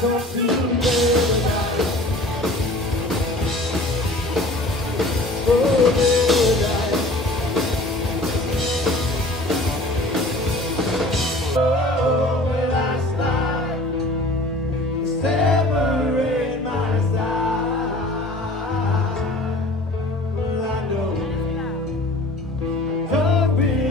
go to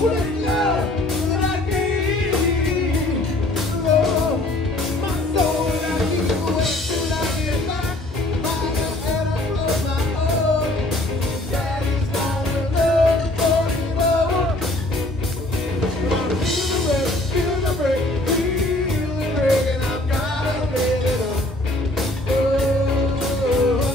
콜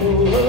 Oh,